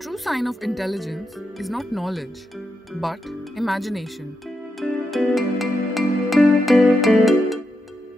true sign of intelligence is not knowledge, but imagination.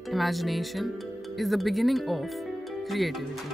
Imagination is the beginning of creativity.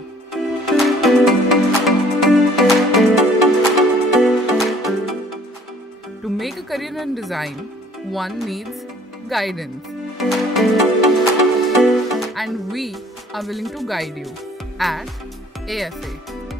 To make a career in design, one needs guidance. And we are willing to guide you at AFA.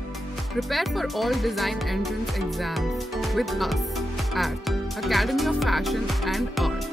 Prepare for all design entrance exams with us at Academy of Fashion and Art.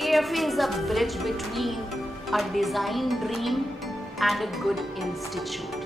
AFA is a bridge between a design dream and a good institute.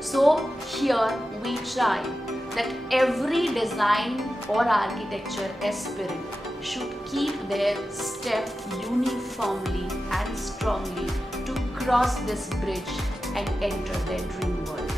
So here we try that every design or architecture aspirant should keep their step uniformly cross this bridge and enter their dream world.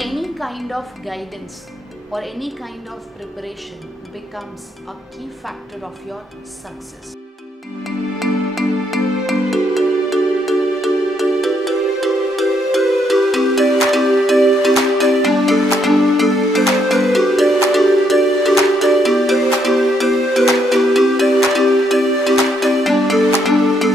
Any kind of guidance or any kind of preparation becomes a key factor of your success.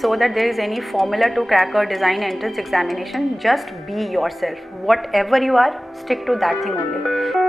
So that there is any formula to crack a design entrance examination. Just be yourself. Whatever you are, stick to that thing only.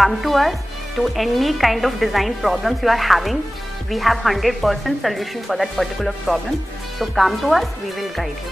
Come to us to any kind of design problems you are having. We have 100% solution for that particular problem. So come to us, we will guide you.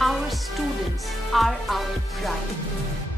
Our students are our pride.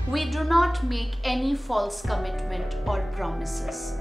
We do not make any false commitment or promises.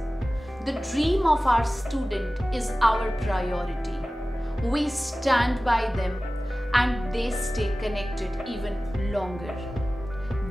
The dream of our student is our priority. We stand by them and they stay connected even longer.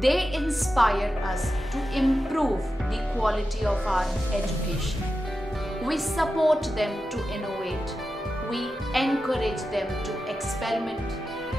They inspire us to improve the quality of our education. We support them to innovate. We encourage them to experiment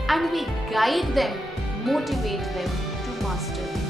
and we guide them, motivate them to master